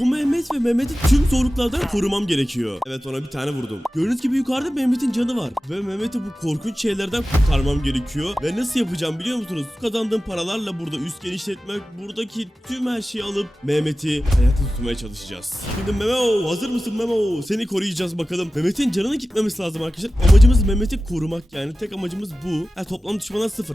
Bu Mehmet ve Mehmet'i tüm zorluklardan korumam gerekiyor. Evet ona bir tane vurdum. Gördüğünüz gibi yukarıda Mehmet'in canı var. Ve Mehmet'i bu korkunç şeylerden kurtarmam gerekiyor. Ve nasıl yapacağım biliyor musunuz? Kazandığım paralarla burada üst genişletmek, buradaki tüm her şeyi alıp Mehmet'i hayatta tutmaya çalışacağız. Şimdi Memo hazır mısın Memo? Seni koruyacağız bakalım. Mehmet'in canını gitmemesi lazım arkadaşlar. Amacımız Mehmet'i korumak yani. Tek amacımız bu. Ha, toplam düşmana sıfır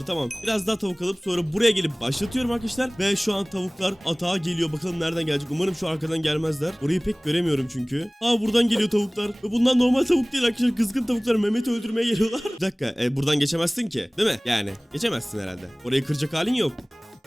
tamam. Biraz daha tavuk alıp sonra buraya gelip başlatıyorum arkadaşlar. Ve şu an tavuklar atağa geliyor. Bakalım nereden gelecek. Umarım şu arkadan gelmezler. Orayı pek göremiyorum çünkü. Aa buradan geliyor tavuklar. Ve bunlar normal tavuk değil arkadaşlar. Kızgın tavuklar Mehmet'i öldürmeye geliyorlar. bir dakika. e, buradan geçemezsin ki. Değil mi? Yani geçemezsin herhalde. Orayı kıracak halin yok.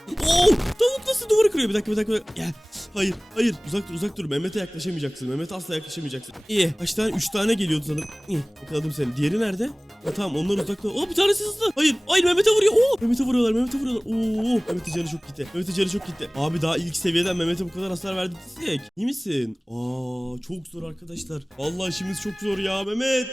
Oo! Tavuk nasıl duvarı kırıyor? Bir dakika bir dakika. bir dakika. Ya. Hayır hayır uzak dur uzak dur. Mehmet'e yaklaşamayacaksın. Mehmet'e asla yaklaşamayacaksın. İyi. Kaç tane? Üç tane geliyordu sanırım. İyi. Yakaladım seni. Diğeri nerede? Ha, tamam onlar uzakta. Oo bir tanesi hızlı. Hayır. Hayır Mehmet'e vuruyor. Oo Mehmet'e vuruyorlar. Mehmet'e vuruyorlar. Oo Mehmet'e canı çok gitti. Mehmet'e canı çok gitti. Abi daha ilk seviyeden Mehmet'e bu kadar hasar verdiysek. İyi misin? Aa çok zor arkadaşlar. Vallahi işimiz çok zor ya Mehmet.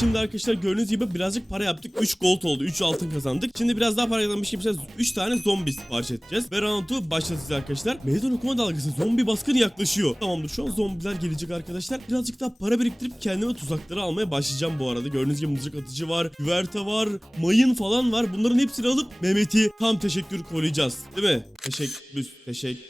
Şimdi arkadaşlar gördüğünüz gibi birazcık para yaptık. 3 gold oldu. 3 altın kazandık. Şimdi biraz daha para kazanmış gibi 3 tane zombi sipariş edeceğiz. Ve round'u başlatacağız arkadaşlar. Meydan okuma dalgası zombi baskını yaklaşıyor. Tamamdır şu an zombiler gelecek arkadaşlar. Birazcık daha para biriktirip kendime tuzakları almaya başlayacağım bu arada. Gördüğünüz gibi mızrak atıcı var. Güverte var. Mayın falan var. Bunların hepsini alıp Mehmet'i tam teşekkür koruyacağız. Değil mi? Teşekkür. Teşekkür.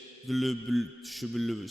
Şübülü.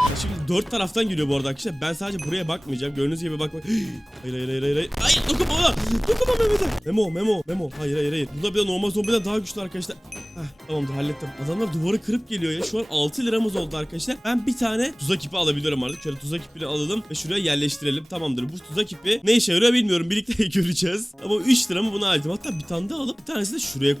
Ya Şimdi dört taraftan geliyor bu arada arkadaşlar. Ben sadece buraya bakmayacağım. Gördüğünüz gibi bakma. Hayır hayır hayır hayır. Hayır, hayır dokunma ona. Dokunma Mehmet'e. Memo Memo Memo. Hayır hayır hayır. Bunda bir de normal zombiden daha güçlü arkadaşlar. Heh, tamamdır hallettim. Adamlar duvarı kırıp geliyor ya. Şu an 6 liramız oldu arkadaşlar. Ben bir tane tuzak ipi alabiliyorum artık. Şöyle tuzak ipini alalım ve şuraya yerleştirelim. Tamamdır. Bu tuzak ipi ne işe yarıyor bilmiyorum. Birlikte göreceğiz. Ama 3 lira mı buna aldım. Hatta bir tane daha alıp bir tanesini de şuraya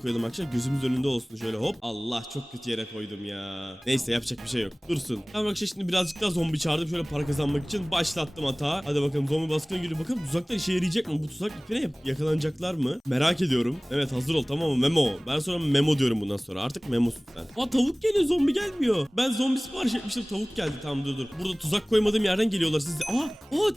koyalım arkadaşlar. Gözümüz önünde olsun şöyle hop. Allah çok kötü yere koydum ya. Neyse yapacak bir şey yok. Dursun. Tamam arkadaşlar şimdi birazcık daha zombi çağırdım şöyle para kazanmak için. Başlattım hata. Hadi bakalım zombi baskına geliyor. Bakalım tuzaklar işe yarayacak mı? Bu tuzak ipine yakalanacaklar mı? Merak ediyorum. Evet hazır ol tamam mı? Memo. Ben sonra Memo diyorum bundan sonra. Artık Memo'sun sen. Aa tavuk geliyor zombi gelmiyor. Ben zombi sipariş etmiştim tavuk geldi. Tamam dur dur. Burada tuzak koymadığım yerden geliyorlar siz. Aa, aa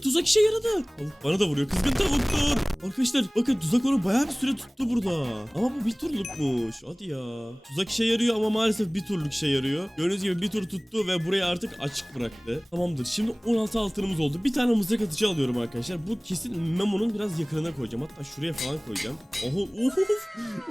tuzak işe yaradı. Tavuk bana da vuruyor. Kızgın tavuk dur. Arkadaşlar bakın tuzak onu bayağı bir süre tuttu burada. Ama bu bir turlukmuş. Hadi ya. Tuzak işe yarıyor ama maalesef bir turluk işe yarıyor. Gördüğünüz gibi bir tur tuttu ve burayı artık açık bıraktı. Tamamdır. Şimdi 16 altınımız oldu. Bir tane mızrak atıcı alıyorum arkadaşlar. Bu kesin Memo'nun biraz yakınına koyacağım. Hatta şuraya falan koyacağım. Oho, of.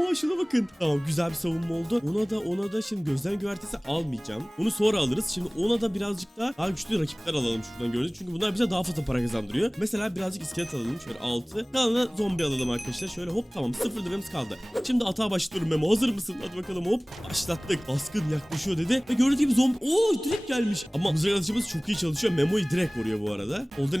Oha şuna bakın. Tamam güzel bir savunma oldu. Ona da ona da şimdi gözlem güvertesi almayacağım. Bunu sonra alırız. Şimdi ona da birazcık daha daha güçlü rakipler alalım şuradan gördüğünüz. Çünkü bunlar bize daha fazla para kazandırıyor. Mesela birazcık iskelet alalım. Şöyle 6. Kalanına zombi alalım arkadaşlar. Şöyle hop tamam 0 liramız kaldı. Şimdi atağa başlıyorum Memo. Hazır mısın? Hadi bakalım hop. Başlattık. Baskın yaklaşıyor dedi. Ve gördüğünüz gibi zombi. Oo direkt gelmiş. Ama mızrak atıcımız çok iyi çalışıyor. Memo'yu direkt vuruyor bu arada. Soldan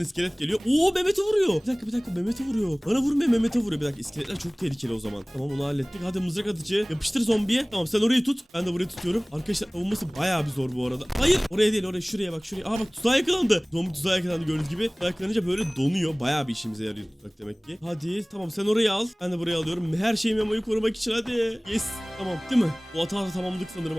iskelet geliyor. Oo Mehmet'i vuruyor. Bir dakika bir dakika Mehmet'i vuruyor. Bana vurmuyor Mehmet'e vuruyor. Bir dakika iskeletler çok tehlikeli o zaman. Tamam onu hallettik. Hadi mızrak atıcı. Yapıştır zombiye. Tamam sen orayı tut. Ben de burayı tutuyorum. Arkadaşlar savunması bayağı bir zor bu arada. Hayır. Oraya değil oraya. Şuraya bak şuraya. Aa bak tuzağa yakalandı. Zombi tuzağa yakalandı gördüğünüz gibi. Tuzağa böyle donuyor. Bayağı bir işimize yarıyor tuzak demek ki. Hadi tamam sen orayı al. Ben de burayı alıyorum. Her şeyi Memo'yu korumak için hadi. Yes. Tamam değil mi? Bu hata tamamladık sanırım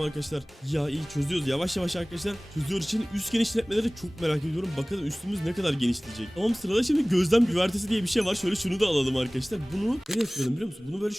arkadaşlar. Ya iyi çözüyoruz. Yavaş yavaş arkadaşlar. Çözüyoruz için üst genişletmeleri çok merak ediyorum. Bakalım üstümüz ne kadar genişleyecek. Tamam sırada şimdi gözlem güvertesi diye bir şey var. Şöyle şunu da alalım arkadaşlar. Bunu nereye koyalım biliyor musun? Bunu böyle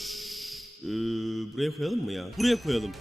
ee, buraya koyalım mı ya? Buraya koyalım.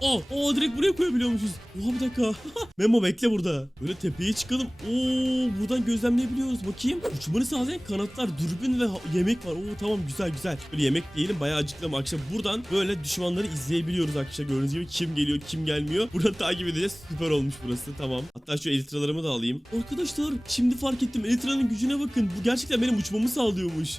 Oh, oh direkt buraya koyabiliyormuşuz. Oha bir dakika. Memo bekle burada. Böyle tepeye çıkalım. Oo buradan gözlemleyebiliyoruz. Bakayım. Uçmanı sağlayan kanatlar, dürbün ve yemek var. Oo tamam güzel güzel. Böyle yemek diyelim bayağı acıktım akşam. Buradan böyle düşmanları izleyebiliyoruz arkadaşlar. Gördüğünüz gibi kim geliyor kim gelmiyor. Buradan takip edeceğiz. Süper olmuş burası tamam. Hatta şu elitralarımı da alayım. Arkadaşlar şimdi fark ettim. Elitranın gücüne bakın. Bu gerçekten benim uçmamı sağlıyormuş.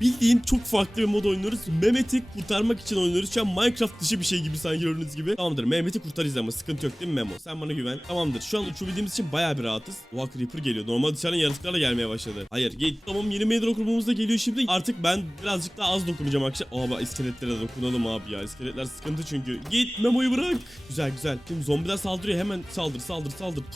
Bildiğin çok farklı bir mod oynuyoruz. Mehmet'i kurtarmak için oynuyoruz. Şu an Minecraft dışı bir şey gibi sanki gördüğünüz gibi. Tamamdır Mehmet'i kurtaracağız ama sıkıntı yok değil mi Memo? Sen bana güven. Tamamdır. Şu an uçabildiğimiz için bayağı bir rahatız. Oha Creeper geliyor. Normal dışarıdan yaratıklarla gelmeye başladı. Hayır git. Tamam yeni meydan okumamız da geliyor şimdi. Artık ben birazcık daha az dokunacağım arkadaşlar. Aa bak iskeletlere dokunalım abi ya. İskeletler sıkıntı çünkü. Git Memo'yu bırak. Güzel güzel. Şimdi zombiler saldırıyor. Hemen saldır saldır saldır.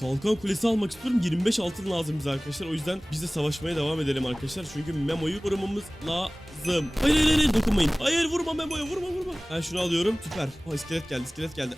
Kalkan kulesi almak istiyorum. 25 altın lazım bize arkadaşlar. O yüzden biz de savaşmaya devam edelim arkadaşlar. Çünkü Memo'yu korumamız lazım. Hayır hayır hayır dokunmayın. Hayır vurma Memo'ya vurma vurma. Ben şunu alıyorum. Süper. Aa iskelet geldi iskelet geldi.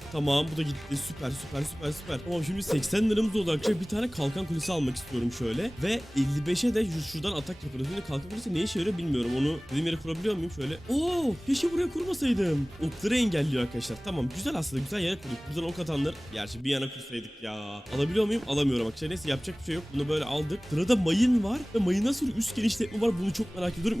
Tamam bu da gitti. Süper süper süper süper. Tamam şimdi 80 liramız arkadaşlar. Bir tane kalkan kulesi almak istiyorum şöyle. Ve 55'e de şu- şuradan atak yaparız. Şimdi kalkan kulesi ne işe yarıyor bilmiyorum. Onu dediğim yere kurabiliyor muyum? Şöyle. Oo keşke buraya kurmasaydım. Okları engelliyor arkadaşlar. Tamam güzel aslında güzel yere kurduk. Buradan ok atanlar. Gerçi bir yana kursaydık ya. Alabiliyor muyum? Alamıyorum arkadaşlar. Neyse yapacak bir şey yok. Bunu böyle aldık. Sırada mayın var. Ve mayından sonra üst genişletme var. Bunu çok merak ediyorum.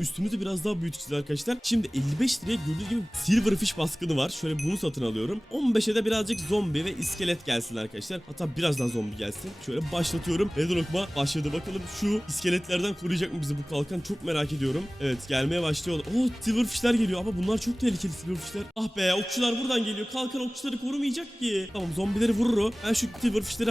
Üstümüzü biraz daha büyüteceğiz arkadaşlar. Şimdi 55 liraya gördüğünüz gibi Silverfish baskını var. Şöyle bunu satın alıyorum. 15'e de birazcık zombi ve iskelet gelsin arkadaşlar. Hatta biraz daha zombi gelsin. Şöyle başlatıyorum. Meydan okuma başladı. Bakalım şu iskeletlerden koruyacak mı bizi bu kalkan? Çok merak ediyorum. Evet gelmeye başlıyorlar. Oh Silverfish'ler geliyor ama bunlar çok tehlikeli Silverfish'ler. Ah be okçular buradan geliyor. Kalkan okçuları korumayacak ki. Tamam zombileri vurur o. Ben şu Silverfish'leri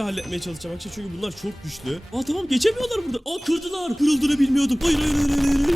halletmeye çalışacağım arkadaşlar. Çünkü bunlar çok güçlü. Aa tamam geçemiyorlar burada. Aa kırdılar. Kırıldığını bilmiyordum. Hayır hayır hayır hayır.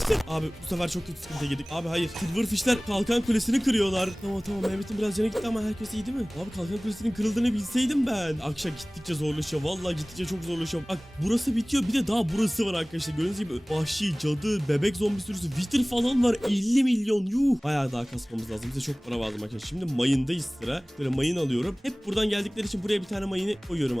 hayır. Abi bu sefer çok kötü sıkıntıya girdik. Abi hayır. Silverfish'ler kalkan kulesini kırıyorlar. Tamam tamam Mehmet'in biraz canı gitti ama herkes iyi değil mi? Abi kalkan kulesinin kırıldığını bilseydim ben. Akşam gittikçe zorlaşıyor. Vallahi gittikçe çok zorlaşıyor. Bak burası bitiyor. Bir de daha burası var arkadaşlar. Gördüğünüz gibi vahşi, cadı, bebek zombi sürüsü, Wither falan var. 50 milyon. Yuh. Bayağı daha kasmamız lazım. Bize çok para lazım arkadaşlar. Şimdi mayındayız sıra. Böyle mayın alıyorum. Hep buradan geldikleri için buraya bir tane mayını koyuyorum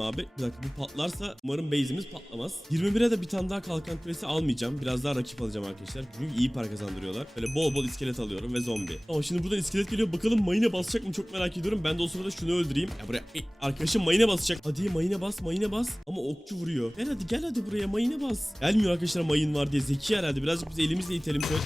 abi. Bir dakika bu patlarsa umarım base'imiz patlamaz. 21'e de bir tane daha kalkan kulesi almayacağım. Biraz daha rakip alacağım arkadaşlar. Çünkü iyi para kazandırıyorlar. Böyle bol bol iskelet alıyorum ve zombi. Tamam şimdi buradan iskelet geliyor. Bakalım mayına basacak mı çok merak ediyorum. Ben de o sırada şunu öldüreyim. Ya buraya Ey, arkadaşım mayına basacak. Hadi mayına bas mayına bas. Ama okçu vuruyor. Gel hadi gel hadi buraya mayına bas. Gelmiyor arkadaşlar mayın var diye. Zeki herhalde. Birazcık biz elimizle itelim şöyle.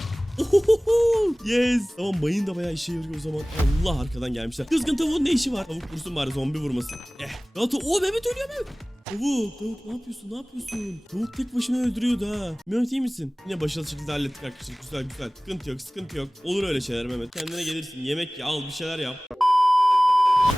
Yes. Tamam mayın da bayağı işe yarıyor o zaman. Allah arkadan gelmişler. Kızgın tavuğun ne işi var? Tavuk vursun bari zombi vurmasın. Eh. Ya ta- o Mehmet ölüyor Mehmet. Tavuk, tavuk ne yapıyorsun ne yapıyorsun? Tavuk tek başına öldürüyordu ha. Mehmet iyi misin? Yine başarılı şekilde hallettik arkadaşlar. Güzel güzel. Sıkıntı yok sıkıntı yok. Olur öyle şeyler Mehmet. Kendine gelirsin. Yemek ye al bir şeyler yap.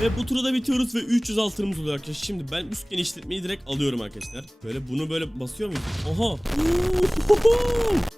Ve bu turda bitiyoruz ve 300 altınımız oluyor arkadaşlar. Şimdi ben üst genişletmeyi direkt alıyorum arkadaşlar. Böyle bunu böyle basıyor muyum? Aha.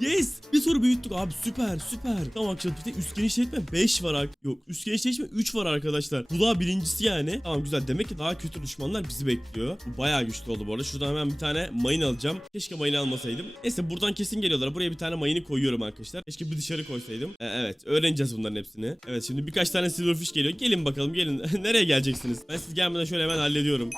Yes. Bir soru büyüttük abi süper süper. Tamam arkadaşlar bir de üst genişletme 5 var. ar- Yok üst genişletme 3 var arkadaşlar. Bu daha birincisi yani. Tamam güzel demek ki daha kötü düşmanlar bizi bekliyor. Bu bayağı güçlü oldu bu arada. Şuradan hemen bir tane mayın alacağım. Keşke mayın almasaydım. Neyse buradan kesin geliyorlar. Buraya bir tane mayını koyuyorum arkadaşlar. Keşke bir dışarı koysaydım. Ee, evet öğreneceğiz bunların hepsini. Evet şimdi birkaç tane silverfish geliyor. Gelin bakalım gelin. Nereye geleceksiniz? Ben siz gelmeden şöyle hemen hallediyorum.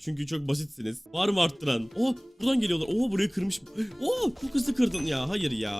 Çünkü çok basitsiniz. Var mı arttıran? Oh buradan geliyorlar. Oo buraya kırmış. Oh çok hızlı kırdın ya. Hayır ya.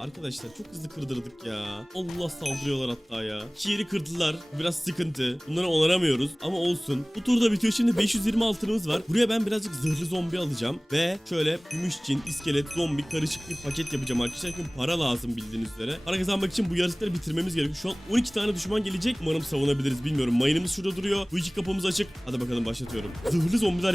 Arkadaşlar çok hızlı kırdırdık ya. Allah saldırıyorlar hatta ya. İki yeri kırdılar. Biraz sıkıntı. Bunları onaramıyoruz ama olsun. Bu turda bitiyor. Şimdi 520 altınımız var. Buraya ben birazcık zırhlı zombi alacağım. Ve şöyle gümüş cin, iskelet, zombi karışık bir paket yapacağım arkadaşlar. Çünkü para lazım bildiğiniz üzere. Para kazanmak için bu yarışları bitirmemiz gerekiyor. Şu an 12 tane düşman gelecek. Umarım savunabiliriz bilmiyorum. Mayınımız şurada duruyor. Bu iki kapımız açık. Hadi bakalım başlatıyorum. Zırhlı zombiler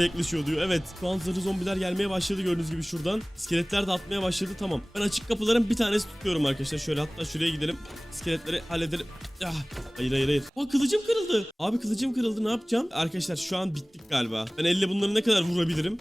yaklaşıyor diyor. Evet. Şu an zırhlı zombiler gelmeye başladı gördüğünüz gibi şuradan. İskeletler de atmaya başladı. Tamam. Ben açık kapıların bir tanesi tutuyorum arkadaşlar. Şöyle hatta şuraya gidelim. İskeletleri halledelim. Ah, hayır hayır hayır. Aa kılıcım kırıldı. Abi kılıcım kırıldı ne yapacağım? Arkadaşlar şu an bittik galiba. Ben elle bunları ne kadar vurabilirim?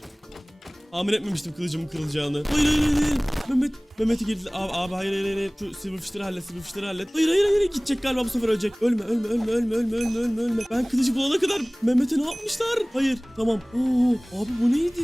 Tahmin etmemiştim kılıcımın kırılacağını. Hayır hayır hayır. Mehmet. Mehmet'e girdi. Abi, abi hayır hayır hayır. Şu silverfish'leri hallet silverfish'leri hallet. Hayır hayır hayır. Gidecek galiba bu sefer ölecek. Ölme ölme ölme ölme ölme ölme ölme ölme. Ben kılıcı bulana kadar Mehmet'e ne yapmışlar? Hayır. Tamam. Oo abi bu neydi?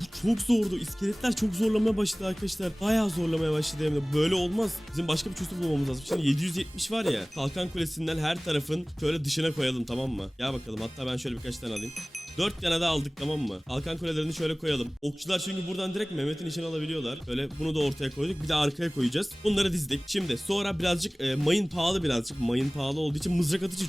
Bu çok zordu. İskeletler çok zorlamaya başladı arkadaşlar. Bayağı zorlamaya başladı hem de. Böyle olmaz. Bizim başka bir çözüm bulmamız lazım. Şimdi 770 var ya. Kalkan kulesinden her tarafın şöyle dışına koyalım tamam mı? Gel bakalım. Hatta ben şöyle birkaç tane alayım. Dört tane daha aldık tamam mı? Kalkan kulelerini şöyle koyalım. Okçular çünkü buradan direkt Mehmet'in işini alabiliyorlar. Böyle bunu da ortaya koyduk. Bir de arkaya koyacağız. Bunları dizdik. Şimdi sonra birazcık e, mayın pahalı birazcık. Mayın pahalı olduğu için mızrak atıcı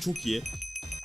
çok iyi.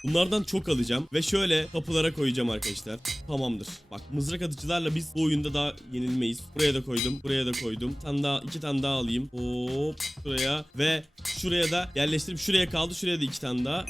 Bunlardan çok alacağım ve şöyle kapılara koyacağım arkadaşlar. Tamamdır. Bak mızrak atıcılarla biz bu oyunda daha yenilmeyiz. Buraya da koydum. Buraya da koydum. Bir tane daha iki tane daha alayım. Hop şuraya ve şuraya da yerleştirip şuraya kaldı. Şuraya da iki tane daha.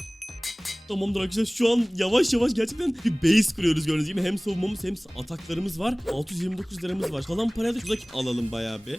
Tamamdır arkadaşlar şu an yavaş yavaş gerçekten bir base kuruyoruz gördüğünüz gibi. Hem savunmamız hem ataklarımız var. 629 liramız var. Kalan paraya da şurada alalım bayağı bir.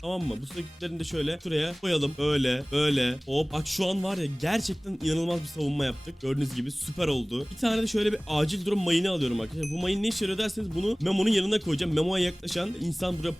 Tamam mı? Bu rakiplerini de şöyle şuraya koyalım. Böyle, böyle. Hop. Bak şu an var ya gerçekten inanılmaz bir savunma yaptık. Gördüğünüz gibi süper oldu. Bir tane de şöyle bir acil durum mayını alıyorum arkadaşlar. Bu mayın ne işe yarıyor derseniz bunu Memo'nun yanına koyacağım. Memo'ya yaklaşan insan buraya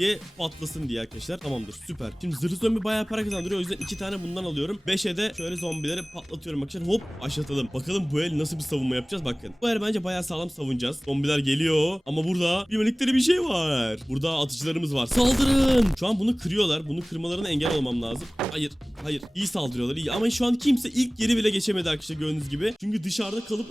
diye patlasın diye arkadaşlar. Tamamdır süper. Şimdi zırhlı zombi bayağı para kazandırıyor. O yüzden iki tane bundan alıyorum. 5'e de şöyle zombileri patlatıyorum arkadaşlar. Hop başlatalım. Bakalım bu el nasıl bir savunma yapacağız bakın. Bu el bence bayağı sağlam savunacağız. Zombiler geliyor. Ama burada bilmedikleri bir şey var. Burada atıcılarımız var. Saldırın. Şu an bunu kırıyorlar. Bunu kırmalarına engel olmam lazım. Hayır. Hayır. İyi saldırıyorlar. iyi. Ama şu an kimse ilk yeri bile geçemedi arkadaşlar gördüğünüz gibi. Çünkü dışarıda kalıp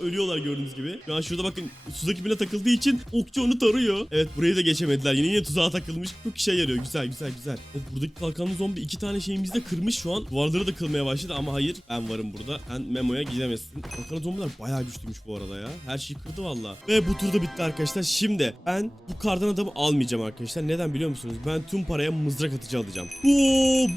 ölüyorlar gördüğünüz gibi. Şu an şurada bakın tuzak ipine takıldığı için okçu onu tarıyor. Evet burayı da geçemediler. Yine yine tuzağa takılmış. Çok işe yarıyor. Güzel güzel güzel. Evet, buradaki kalkanlı zombi iki tane şeyimizi de kırmış şu an. Duvarları da kırmaya başladı ama hayır. Ben varım burada. Sen Memo'ya gidemezsin. Kalkanlı zombiler bayağı güçlüymüş bu arada ya. Her şeyi kırdı valla. Ve bu turda bitti arkadaşlar. Şimdi ben bu kardan adamı almayacağım arkadaşlar. Neden biliyor musunuz? Ben tüm paraya mızrak atıcı alacağım. Oo,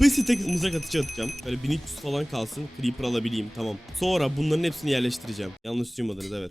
besi tek mızrak atıcı atacağım. Böyle 1300 falan kalsın. Creeper alabileyim tamam. Sonra bunların hepsini yerleştireceğim. Yanlış duymadınız evet.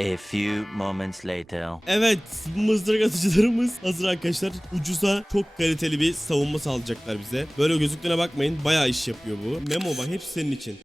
A few moments later. Evet mızrak atıcılarımız hazır arkadaşlar. Ucuza çok kaliteli bir savunma sağlayacaklar bize. Böyle gözüktüğüne bakmayın bayağı iş yapıyor bu. Memo bak hepsi senin için.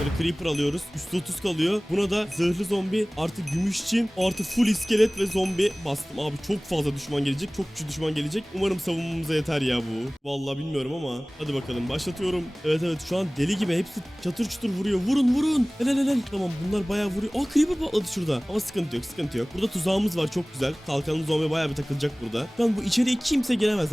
Böyle creeper alıyoruz. 330 kalıyor. Buna da zırhlı zombi artı gümüşçi artı full iskelet ve zombi bastım. Abi çok fazla düşman gelecek. Çok güçlü düşman gelecek. Umarım savunmamıza yeter ya bu. Vallahi bilmiyorum ama. Hadi bakalım başlatıyorum. Evet evet şu an deli gibi hepsi çatır çutur vuruyor. Vurun vurun. Helal helal. Tamam bunlar bayağı vuruyor. Aa creeper patladı şurada. Ama sıkıntı yok sıkıntı yok. Burada tuzağımız var çok güzel. Kalkanlı zombi bayağı bir takılacak burada. Şu an bu içeriye kimse giremez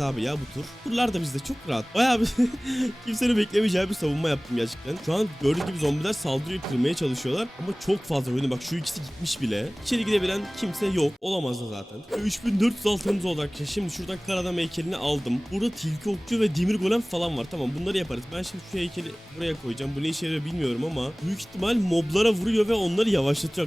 abi ya bu tur. Turlar da bizde çok rahat. Bayağı bir kimsenin beklemeyeceği bir savunma yaptım gerçekten. Şu an gördüğünüz gibi zombiler saldırıyor kırmaya çalışıyorlar. Ama çok fazla oyunu bak şu ikisi gitmiş bile. İçeri girebilen kimse yok. Olamaz da zaten. 3400 altınımız oldu. Şimdi şuradan karada heykelini aldım. Burada tilki okçu ve demir golem falan var. Tamam bunları yaparız. Ben şimdi şu heykeli buraya koyacağım. Bu ne işe yarıyor bilmiyorum ama büyük ihtimal moblara vuruyor ve onları yavaşlatıyor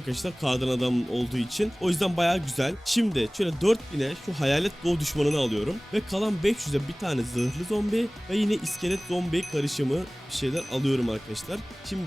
arkadaşlar. Kardan adam olduğu için. O yüzden bayağı güzel. Şimdi şöyle 4000'e şu hayalet doğu düşmanını alıyorum. Ve kalan 500'e bir tane zırhlı zombi ve yine iskelet zombi karışımı bir şeyler alıyorum arkadaşlar. Şimdi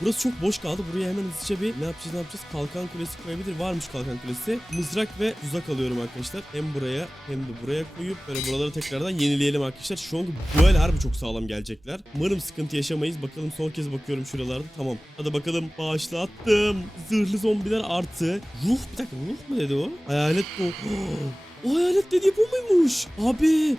burası çok boş kaldı. Buraya hemen hızlıca bir ne yapacağız ne yapacağız? Kalkan kulesi koyabilir. Varmış kalkan kulesi. Mızrak ve tuzak alıyorum arkadaşlar. Hem buraya hem de buraya koyup böyle buraları tekrardan yenileyelim arkadaşlar. Şu an bu el harbi çok sağlam gelecekler. Umarım sıkıntı yaşamayız. Bakalım son kez bakıyorum şuralarda. Tamam. Hadi bakalım. Başlattım. Zırhlı zombiler artı. Ruh bir dakika ruh mu dedi o? Hayalet bu. O hayalet dediği bu muymuş? Abi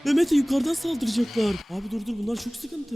Mehmet'e yukarıdan saldıracaklar. Abi dur dur bunlar çok sıkıntı.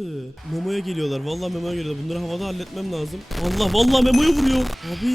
Memo'ya geliyorlar. Vallahi Memo'ya geliyorlar. Bunları havada halletmem lazım. Allah vallahi Memo'ya vuruyor. Abi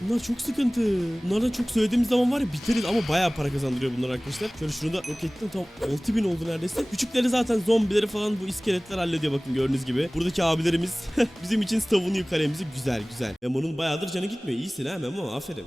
bunlar çok sıkıntı. Bunlardan çok söylediğimiz zaman var ya biteriz ama bayağı para kazandırıyor bunlar arkadaşlar. Şöyle şunu da yok ettim tam 6000 oldu neredeyse. Küçükleri zaten zombileri falan bu iskeletler hallediyor bakın gördüğünüz gibi. Buradaki abilerimiz bizim için savunuyor kalemizi. Güzel güzel. Memo'nun bayağıdır canı gitmiyor. İyisin ha Memo aferin.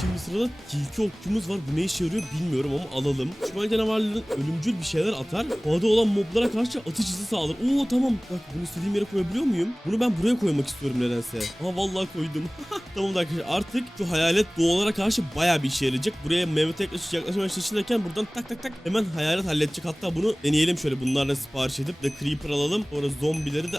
Şimdi sırada tilki okçumuz var. Bu ne işe yarıyor bilmiyorum ama alalım. Şumal canavarların ölümcül bir şeyler atar. Havada olan moblara karşı atış hızı sağlar. Oo tamam. Bak bunu istediğim yere koyabiliyor muyum? Bunu ben buraya koymak istiyorum nedense. Aha vallahi koydum. tamam da arkadaşlar artık şu hayalet doğalara karşı bayağı bir işe yarayacak. Buraya Mehmet'e yaklaşıp yaklaşmaya çalışırken buradan tak tak tak hemen hayalet halledecek. Hatta bunu deneyelim şöyle bunlarla sipariş edip de creeper alalım. Sonra zombileri de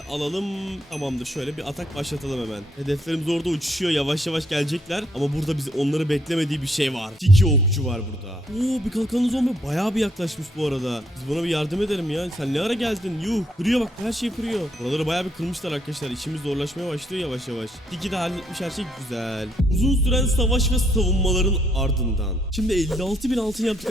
alalım. Tamamdır şöyle bir atak başlatalım hemen. Hedeflerimiz orada uçuşuyor. Yavaş yavaş gelecekler. Ama burada bizi onları beklemediği bir şey var. Tiki okçu var burada. Oo bir kalkanlı zombi bayağı bir yaklaşmış bu arada. Biz buna bir yardım edelim ya. Sen ne ara geldin? Yuh. Kırıyor bak her şeyi kırıyor. Buraları bayağı bir kırmışlar arkadaşlar. İşimiz zorlaşmaya başlıyor yavaş yavaş. Tiki de halletmiş her şey güzel. Uzun süren savaş ve savunmaların ardından. Şimdi 56 bin altın yaptık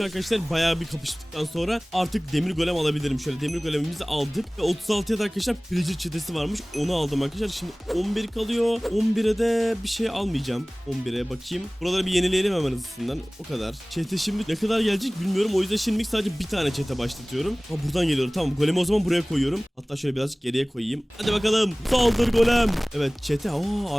arkadaşlar. Bayağı bir kapıştıktan sonra artık demir golem alabilirim. Şöyle demir golemimizi aldık. Ve 36'ya da arkadaşlar pillager çetesi varmış. Onu aldım arkadaşlar. Şimdi 11 kalıyor. 11'e de bir şey almayacağım. 11'e bakayım. Buraları bir yenileyelim hemen hızlısından. O kadar. Çete şimdi ne kadar gelecek bilmiyorum. O yüzden şimdilik sadece bir tane çete başlatıyorum. Ha buradan geliyor. Tamam golemi o zaman buraya koyuyorum. Hatta şöyle birazcık geriye koyayım. Hadi bakalım. Saldır golem. Evet çete. Aa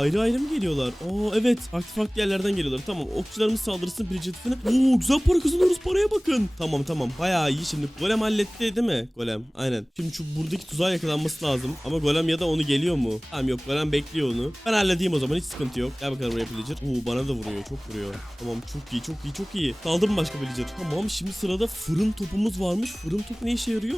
ayrı ayrı mı geliyorlar? Aa evet. Farklı farklı yerlerden geliyorlar. Tamam okçularımız saldırsın bir çetesine. Oo güzel para kazanıyoruz. Paraya bakın. Tamam tamam. Bayağı iyi. Şimdi golem halletti değil mi? Golem. Aynen. Şimdi şu buradaki tuzağa yakalanması lazım. Ama golem ya da onu geliyor mu? Tamam yok golem bekliyor onu. Ben halledeyim o zaman hiç sıkıntı yok. Gel bakalım buraya pillager. Oo bana da vuruyor. Çok vuruyor. Tamam çok iyi çok iyi çok iyi. Kaldı mı başka villager? Tamam şimdi sırada fırın topumuz varmış. Fırın topu ne işe yarıyor?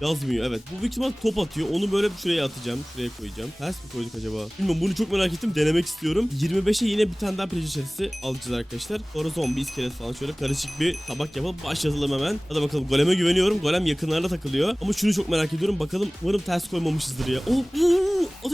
Yazmıyor evet. Bu büyük ihtimal top atıyor. Onu böyle şuraya atacağım. Şuraya koyacağım. Ters mi koyduk acaba? Bilmiyorum bunu çok merak ettim. Denemek istiyorum. 25'e yine bir tane daha pillager çetesi alacağız arkadaşlar. Sonra zombi iskelet falan şöyle karışık bir tabak yapıp başlatalım hemen. Hadi bakalım goleme güveniyorum. Golem yakınlarda takılıyor. Ama şunu çok merak ediyorum. Bakalım umarım ters koymamışızdır ya. Oh,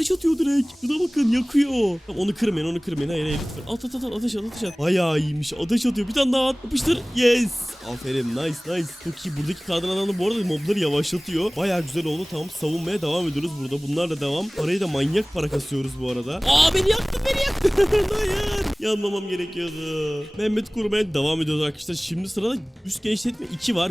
ateş atıyor direkt. Şuna bakın yakıyor. Tamam onu kırmayın onu kırmayın. Hayır hayır lütfen. At at at at ateş at ateş at. Bayağı iyiymiş. Ateş atıyor. Bir tane daha at. Yapıştır. Yes. Aferin nice nice. Çok iyi. Buradaki kadın adam da bu arada mobları yavaşlatıyor. Bayağı güzel oldu. Tamam savunmaya devam ediyoruz burada. Bunlarla devam. Parayı da manyak para kasıyoruz bu arada. Aa beni yaktın beni yaktın. Hayır. Yanmamam gerekiyordu. Mehmet kurmaya devam ediyoruz arkadaşlar. Şimdi sırada üst genişletme 2 var.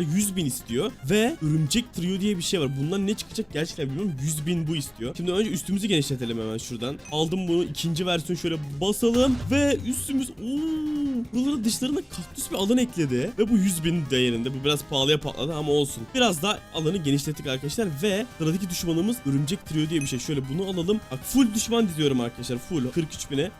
100 bin istiyor. Ve örümcek trio diye bir şey var. Bundan ne çıkacak gerçekten bilmiyorum. 100 bin bu istiyor. Şimdi önce üstümüzü genişletelim hemen şuradan. Aldım bunu. ikinci versiyon şöyle basalım. Ve üstümüz... Oo, buralara dışlarına kaktüs bir alan ekledi. Ve bu 100 bin değerinde. Bu biraz pahalıya patladı ama olsun. Biraz daha alanı genişlettik arkadaşlar. Ve sıradaki düşmanımız örümcek trio diye bir şey. Şöyle bunu alalım. Bak full düşman diziyorum arkadaşlar. Full. 43 bine.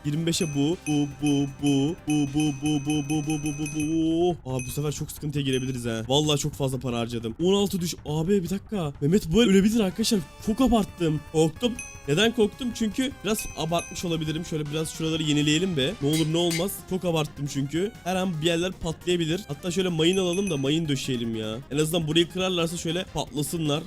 25'e bu. Bu bu bu. Bu bu bu bu bu bu bu bu bu. Aa bu sefer çok sıkıntıya girebiliriz ha. Vallahi çok fazla para harcadım. 16 düş. Abi bir dakika. Mehmet bu el ölebilir arkadaşlar. Çok abarttım. Korktum. Neden korktum? Çünkü biraz abartmış olabilirim. Şöyle biraz şuraları yenileyelim be. Ne olur ne olmaz. Çok abarttım çünkü. Her an bir yerler patlayabilir. Hatta şöyle mayın alalım da mayın döşeyelim ya. En azından burayı kırarlarsa şöyle patlasınlar.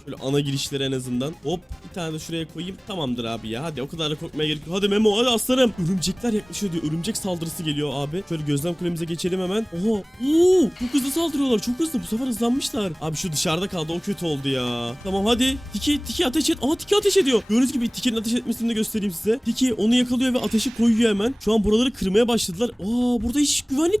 Şöyle ana girişleri en azından. Hop bir tane de şuraya koyayım. Tamamdır abi ya. Hadi o kadar da korkmaya gerek yok. Hadi Memo hadi aslanım. Örümcekler yaklaşıyor diyor. Örümcek saldırısı geliyor abi. Şöyle gözlem kulemize geçelim hemen. Oha. Oo, çok hızlı saldırıyorlar. Çok hızlı. Bu sefer hızlanmışlar. Abi şu dışarıda kaldı. O kötü oldu ya. Tamam hadi. Tiki Tiki ateş et. Aha Tiki ateş ediyor. Gördüğünüz gibi Tiki'nin ateş etmesini de göstereyim size. Tiki onu yakalıyor ve ateşi koyuyor hemen. Şu an buraları kırmaya başladılar. Aa burada hiç güvenlik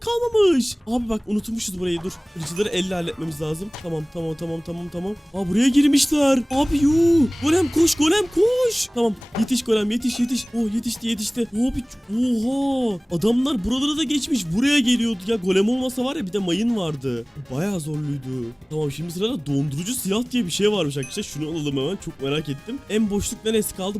kalmamış. Abi bak unutmuşuz burayı dur. Kırıcıları elle halletmemiz lazım. Tamam tamam tamam tamam tamam. Aa buraya girmişler. Abi yuu. Golem koş golem koş. Tamam yetiş golem yetiş yetiş. Oh yetişti yetişti. Abi oha. Adamlar buralara da geçmiş. Buraya geliyordu ya. Golem olmasa var ya bir de mayın vardı. Bayağı zorluydu. Tamam şimdi sırada dondurucu silah diye bir şey varmış arkadaşlar. Şunu alalım hemen. Çok merak ettim. En boşluk neresi kaldı?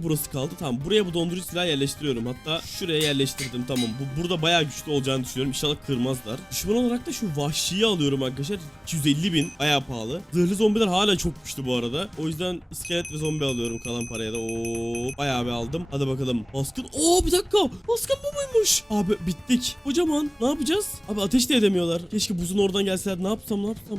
Burası kaldı. Tamam buraya bu dondurucu silah yerleştiriyorum. Hatta şuraya yerleştirdim. Tamam bu burada bayağı güçlü olacağını düşünüyorum. İnşallah kırmazlar. Düşman olarak da şu vahşiyi alıyorum arkadaşlar. 250 bin. Bayağı pahalı. Zırhlı zombiler hala çok güçlü bu arada. O yüzden iskelet ve zombi alıyorum kalan paraya da. Oo, bayağı bir aldım. Hadi bakalım. Baskın. Oo bir dakika. Baskın bu muymuş? Abi bittik. Kocaman. Ne yapacağız? Abi ateş de edemiyorlar. Keşke buzun oradan gelseler. Ne yapsam ne yapsam?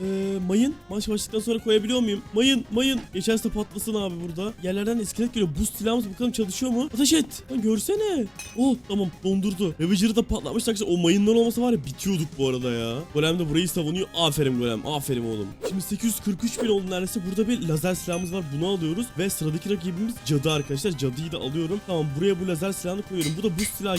Ee, mayın. Maç başladıktan sonra koyabiliyor muyum? Mayın. Mayın. Geçerse patlasın abi burada. Yerlerden iskelet geliyor. Buz silahımız bakalım çalışıyor mu? Ateş et. Lan görsene. Oh tamam dondurdu. Ravager'ı da arkadaşlar. O mayınlar olmasa var ya bitiyorduk bu arada ya. Golem de burayı savunuyor. Aferin Golem. Aferin oğlum. Şimdi 843 bin oldu neredeyse. Burada bir lazer silahımız var. Bunu alıyoruz. Ve sıradaki rakibimiz cadı arkadaşlar. Cadıyı da alıyorum. Tamam buraya bu lazer silahını koyuyorum. Bu da buz silahı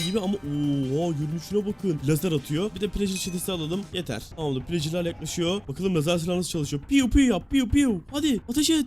gibi ama ooo görünüşüne bakın. Lazer atıyor. Bir de pleasure çetesi alalım. Yeter. Tamamdır. Pleasure'lar yaklaşıyor. Bakalım lazer silahı nasıl çalışıyor. Piu piu yap. Piu piu. Hadi ateş et.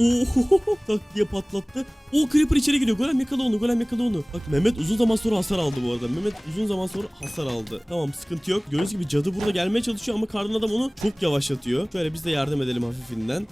Oo tak diye patlattı. O Creeper içeri giriyor. Golem yakala onu. Golem yakala onu. Bak Mehmet uzun zaman sonra hasar aldı bu arada. Mehmet uzun zaman sonra hasar aldı. Tamam sıkıntı yok. Gördüğünüz gibi cadı burada gelmeye çalışıyor ama kardan adam onu çok yavaşlatıyor. Şöyle biz de yardım edelim hafifinden.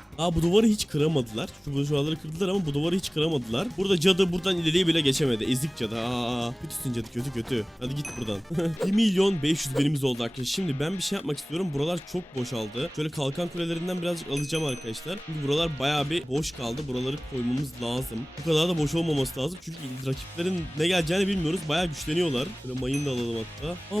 Aa bu duvarı hiç kıramadılar. Şu bu duvarları kırdılar ama bu duvarı hiç kıramadılar. Burada cadı buradan ileriye bile geçemedi. Ezik cadı. Aa kötüsün cadı kötü kötü. Hadi git buradan. 1 milyon 500 binimiz oldu arkadaşlar. Şimdi ben bir şey yapmak istiyorum. Buralar çok boşaldı. Şöyle kalkan kulelerinden birazcık alacağım arkadaşlar. Çünkü buralar bayağı bir boş kaldı. Buraları koymamız lazım. Bu kadar da boş olmaması lazım. Çünkü rakiplerin ne geleceğini bilmiyoruz. Bayağı güçleniyorlar. Böyle mayın da alalım hatta. Aa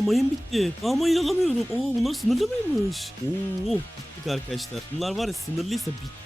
mayın bitti. Aa mayın alamıyorum. Aa bunlar sınırlı mıymış? Oo arkadaşlar. Bunlar var ya sınırlıysa bittik biz.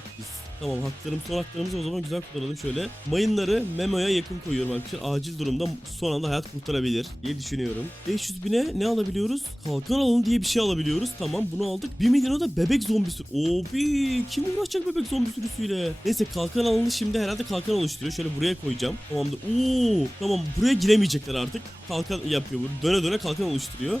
Tamam haklarım son haklarımızı o zaman güzel kullanalım şöyle. Mayınları Memo'ya yakın koyuyorum arkadaşlar. Acil durumda son anda hayat kurtarabilir diye düşünüyorum. 500 bine ne alabiliyoruz? Kalkan alanı diye bir şey alabiliyoruz. Tamam bunu aldık. 1 milyona da bebek zombisi. Obi kim uğraşacak bebek zombi sürüsüyle? Neyse kalkan alanı şimdi herhalde kalkan oluşturuyor. Şöyle buraya koyacağım. Tamamdır. Oo tamam buraya giremeyecekler artık. Kalkan yapıyor. Döne döne kalkan oluşturuyor.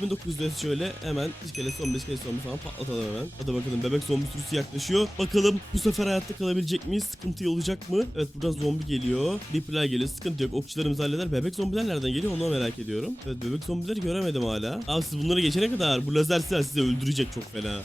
2900'de şöyle hemen iskelet zombi iskelet zombi falan patlatalım hemen. Hadi bakalım bebek zombi sürüsü yaklaşıyor. Bakalım bu sefer hayatta kalabilecek miyiz? Sıkıntı olacak mı? Evet buradan zombi geliyor. Creeper'lar geliyor. Sıkıntı yok. Okçularımız halleder. Bebek zombiler nereden geliyor onu merak ediyorum. Evet bebek zombileri göremedim hala. Abi siz bunları geçene kadar bu lazer silah sizi öldürecek çok fena.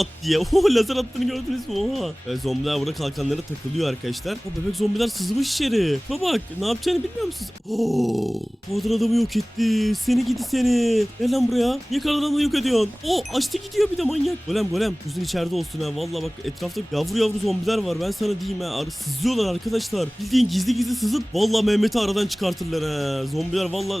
At diye. Oho lazer attığını gördünüz mü? Oha. Ve zombiler burada kalkanlara takılıyor arkadaşlar. O bebek zombiler sızmış içeri. Şuna bak ne yapacağını bilmiyor musunuz? Oo. Kadın adamı yok etti. Seni gidi seni. Gel lan buraya. Kadın adamı yok ediyorsun? O açtı gidiyor bir de manyak. Golem golem. Gözün içeride olsun ha. Valla bak etrafta yavru yavru zombiler var. Ben sana diyeyim ha. Ar- Sızıyorlar arkadaşlar. Bildiğin gizli gizli sızıp valla Mehmet'i aradan çıkartırlar ha. Zombiler valla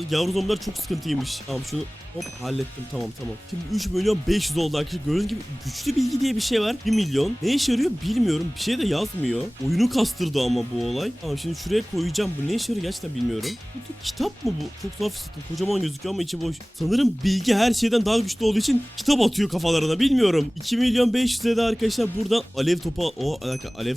yavru zombiler çok sıkıntıymış. Tamam şunu Hop hallettim tamam tamam. Şimdi 3 milyon 500 oldu arkadaşlar. Gördüğünüz gibi güçlü bilgi diye bir şey var. 1 milyon. Ne işe yarıyor bilmiyorum. Bir şey de yazmıyor. Oyunu kastırdı ama bu olay. Tamam şimdi şuraya koyacağım. Bu ne işe yarıyor gerçekten bilmiyorum. Bu da kitap mı bu? Çok tuhaf hissettim. Kocaman gözüküyor ama içi boş. Sanırım bilgi her şeyden daha güçlü olduğu için kitap atıyor kafalarına bilmiyorum. 2 milyon 500 de arkadaşlar buradan alev topu o alaka alev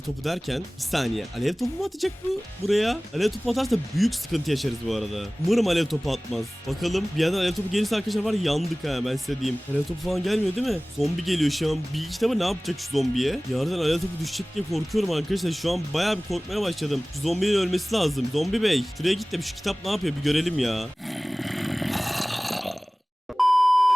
topu derken bir saniye alev topu mu atacak bu buraya? Alev topu atarsa büyük sıkıntı yaşarız bu arada. Umarım alev topu atmaz. Bakalım bir yerden alev topu gelirse arkadaşlar var ya yandık ha ben size diyeyim. Alev topu falan gelmiyor değil mi? Zombi geliyor şu an. Bilgi kitabı ne yapacak şu zombiye? Yerden alev topu düşecek diye korkuyorum arkadaşlar. Şu an bayağı bir korkmaya başladım. Şu zombinin ölmesi lazım. Zombi bey şuraya git de şu kitap ne yapıyor bir görelim ya.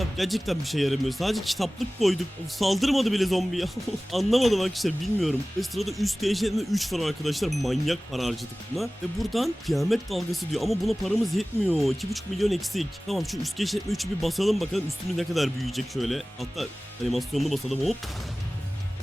Kitap gerçekten bir şey yaramıyor. Sadece kitaplık koyduk. Saldırmadı bile zombi ya. Anlamadım arkadaşlar bilmiyorum. Ve sırada üst değişenme 3 var arkadaşlar. Manyak para harcadık buna. Ve buradan kıyamet dalgası diyor. Ama buna paramız yetmiyor. 2,5 milyon eksik. Tamam şu üst genişletme 3'ü bir basalım bakalım üstümüz ne kadar büyüyecek şöyle. Hatta animasyonunu basalım hop.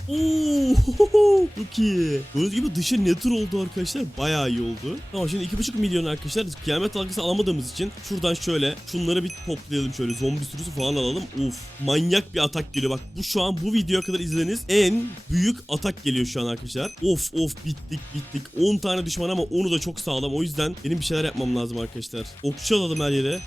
Oo, çok iyi. Gördüğünüz gibi dışı nether oldu arkadaşlar. Bayağı iyi oldu. Tamam şimdi 2,5 milyon arkadaşlar. Kıyamet dalgası alamadığımız için şuradan şöyle şunları bir toplayalım şöyle. Zombi sürüsü falan alalım. Uf manyak bir atak geliyor. Bak bu şu an bu videoya kadar izlediğiniz en büyük atak geliyor şu an arkadaşlar. Of of bittik bittik. 10 tane düşman ama onu da çok sağlam. O yüzden benim bir şeyler yapmam lazım arkadaşlar. Okçu alalım her yere.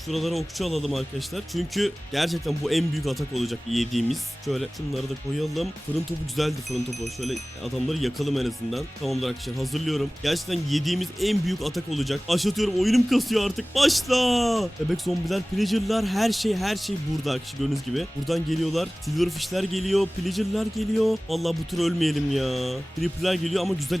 Şuralara okçu alalım arkadaşlar. Çünkü gerçekten bu en büyük atak olacak yediğimiz. Şöyle şunları da koyalım. Fırın topu güzeldi fırın topu. Şöyle adamları yakalım en azından. Tamamdır arkadaşlar hazırlıyorum. Gerçekten yediğimiz en büyük atak olacak. Başlatıyorum. Oyunum kasıyor artık. Başla. Bebek zombiler, pillager'lar her şey her şey burada arkadaşlar gördüğünüz gibi. Buradan geliyorlar. Silverfish'ler geliyor. Pillager'lar geliyor. Vallahi bu tur ölmeyelim ya. Creeper'lar geliyor ama güzel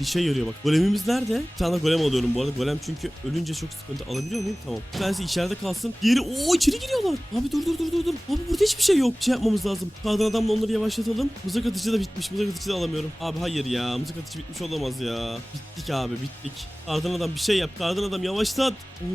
işe yarıyor bak. Golemimiz nerede? Bir tane golem alıyorum bu arada. Golem çünkü ölünce çok sıkıntı. Alabiliyor muyum? Tamam. Bir içeride kalsın. Diğeri o içeri giriyorlar. Abi dur dur dur dur dur. Abi burada hiçbir şey yok. Şey yapmamız lazım. Kardan adamla onları yavaşlatalım. Mızrak atıcı da bitmiş. Mızrak atıcı da alamıyorum. Abi hayır ya. Mızrak atıcı bitmiş olamaz ya. Bittik abi bittik. Kardan adam bir şey yap. Kardan adam yavaşlat. Oo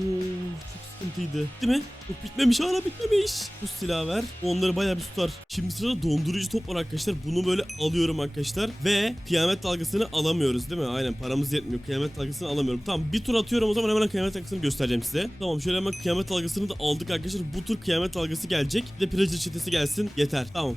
çok sıkıntıydı. Değil mi? Yok bitmemiş hala bitmemiş. Bu silah ver. Onları bayağı bir tutar. Şimdi sırada dondurucu top var arkadaşlar. Bunu böyle alıyorum arkadaşlar. Ve kıyamet dalgasını alamıyoruz değil mi? Aynen paramız yetmiyor. Kıyamet dalgasını alamıyorum. Tamam bir tur atıyorum o zaman hemen kıyamet dalgasını göstereceğim size. Tamam şöyle hemen kıyamet dalgasını da aldık arkadaşlar. Bu tur kıyamet dalgası gelecek. Bir de pillager çetesi gelsin. Yeter. Tamam.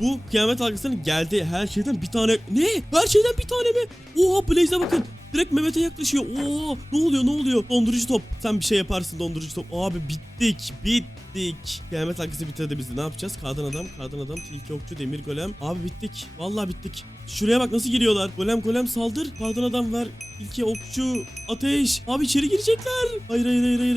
Bu kıyamet dalgasının geldi her şeyden bir tane. Ne? Her şeyden bir tane mi? Oha Blaze'e bakın. Direkt Mehmet'e yaklaşıyor. Oo, ne oluyor ne oluyor? Dondurucu top. Sen bir şey yaparsın dondurucu top. Abi bittik bittik. Kıyamet dalgası bitirdi bizi. Ne yapacağız? Kadın adam, kadın adam, tilki okçu, demir golem. Abi bittik. Vallahi bittik. Şuraya bak nasıl giriyorlar. Golem golem saldır. Kadın adam ver. İlki okçu. Ateş. Abi içeri girecekler. Hayır hayır hayır hayır.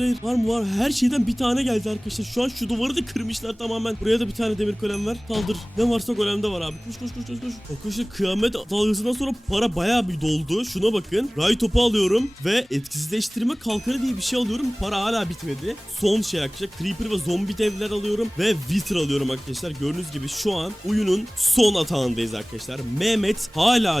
hayır. Var mı var? Her şeyden bir tane geldi arkadaşlar. Şu an şu duvarı da kırmışlar tamamen. Buraya da bir tane demir golem ver. Saldır. Ne varsa golemde var abi. Koş koş koş koş koş. Arkadaşlar kıyamet dalgasından sonra para bayağı bir doldu. Şuna bakın. Ray topu alıyorum ve etkisizleştirme kalkanı diye bir şey alıyorum. Para hala bitmedi. Son şey arkadaşlar. Creeper ve zombi devler alıyorum ve Wither alıyorum arkadaşlar. Gördüğünüz gibi şu an oyunun son atağındayız arkadaşlar. Mehmet hala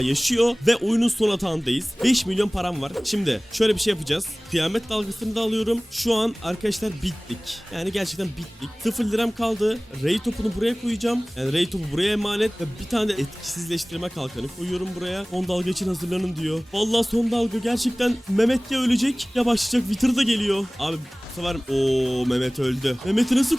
yaşıyor ve oyunun son atağındayız. 5 milyon param var. Şimdi şöyle bir şey yapacağız. Kıyamet dalgasını da alıyorum. Şu an arkadaşlar bittik. Yani gerçekten bittik. 0 liram kaldı. Ray topunu buraya koyacağım. Yani Ray topu buraya emanet ve bir tane de etkisizleştirme kalkanı koyuyorum buraya. Son dalga için hazırlanın diyor. Vallahi son dalga gerçekten Mehmet ya ölecek ya başlayacak. Wither da geliyor. Abi bu sefer o Mehmet öldü. Mehmet'i nasıl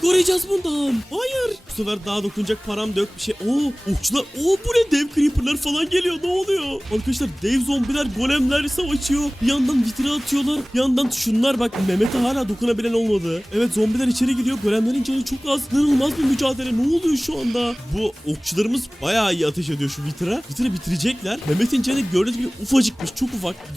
koruyacağız bundan? Hayır. Bu sefer daha dokunacak param da yok bir şey. Oo okçular. Oo bu ne dev creeperlar falan geliyor. Ne oluyor? Arkadaşlar dev zombiler golemler savaşıyor. Bir yandan vitri atıyorlar. Bir yandan şunlar bak Mehmet'e hala dokunabilen olmadı. Evet zombiler içeri gidiyor. Golemlerin canı çok az. İnanılmaz bir mücadele. Ne oluyor şu anda? Bu okçularımız bayağı iyi ateş ediyor şu vitra. Vitrı bitirecekler. Mehmet'in canı gördüğünüz gibi ufacıkmış. Çok ufak bir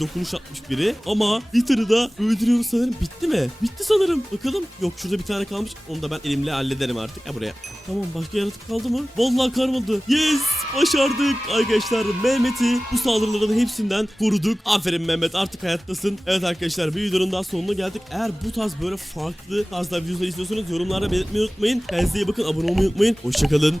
dokunuş atmış biri. Ama vitrı da öldürüyoruz sanırım. Bitti mi? Bitti sanırım. Bakalım. Yok şurada bir tane kalmış. Onu da ben elimle hallederim artık. Ha buraya. Tamam başka yaratık kaldı mı? Vallahi kalmadı. Yes! Başardık arkadaşlar. Mehmet'i bu saldırıların hepsinden koruduk. Aferin Mehmet artık hayattasın. Evet arkadaşlar bir videonun daha sonuna geldik. Eğer bu tarz böyle farklı tarzda videolar istiyorsanız yorumlarda belirtmeyi unutmayın. Kendinize iyi bakın. Abone olmayı unutmayın. Hoşçakalın.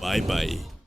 Bay bay.